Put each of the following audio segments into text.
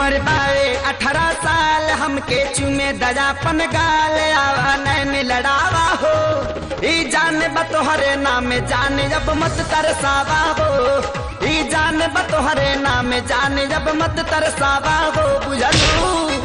उम्र बाए अठारह साल, हमके चुमे दजापन गाल, आवा नैन लड़ावा हो। ई जान बतोहरे नाम जान जब मत तरसावा हो। ई जान बतोहरे नाम जान जब मत तरसावा हो। बुझलू?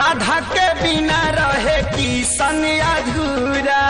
राधा के बिना रहे किशन अधूरा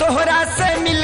तोहरा से मिलके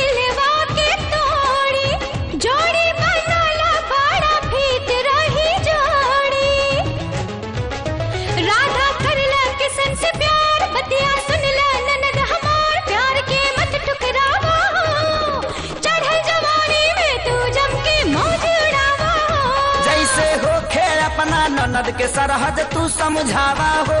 ननद के सरहद तू समझावा हो।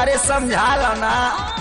अरे समझा लो ना।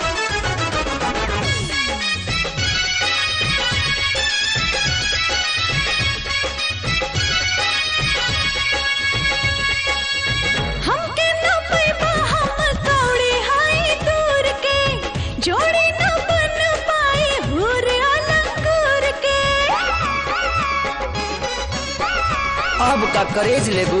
अब का करेज लेबू।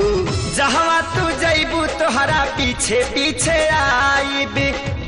जहवा तू जैबू तोहरा पीछे पीछे आईब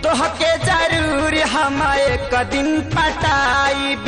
तोहके ज़रूर हम एक दिन पटाईब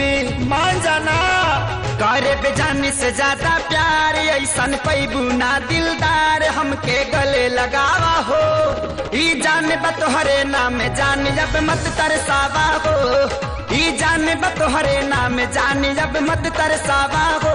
मान जाना। करे बेजानी से ज़्यादा प्यार ऐसन पैबू ना दिलदार। हमके गले लगावा हो। ई जान बतोहरे नाम जान जब मत तरसावा हो। ई जान बतोहरे नाम जान जब मत तरसावा हो।